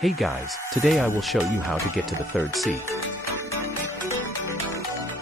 Hey guys, today I will show you how to get to the third sea.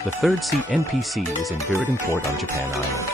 The third sea NPC is in Viridian Port on Japan Island.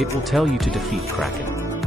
It will tell you to defeat Kraken.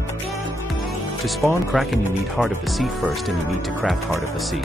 To spawn Kraken you need Heart of the Sea first and you need to craft Heart of the Sea.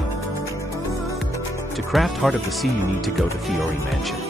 To craft Heart of the Sea you need to go to Fiori Mansion.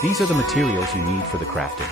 These are the materials you need for the crafting.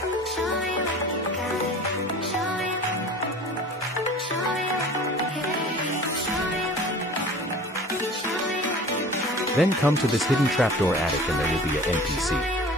Then come to this hidden trapdoor attic and there will be a NPC.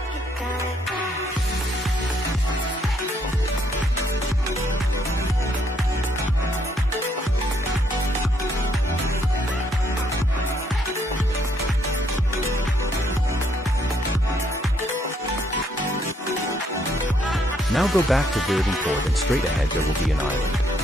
Now go back to Port and straight ahead there will be an island.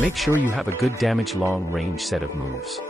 Make sure you have a good damage long range set of moves.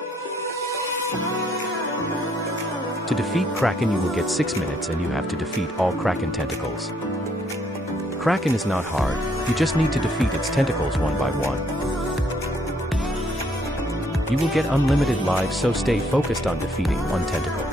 To defeat Kraken you will get 6 minutes and you have to defeat all Kraken tentacles. Kraken is not hard, you just need to defeat its tentacles one by one. You will get unlimited lives so stay focused on defeating one tentacle.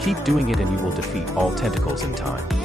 Keep doing it and you will defeat all tentacles in time.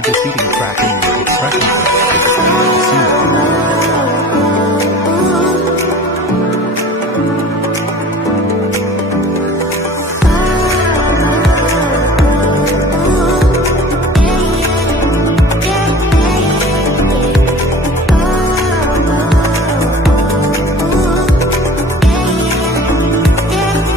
After defeating Kraken Kraken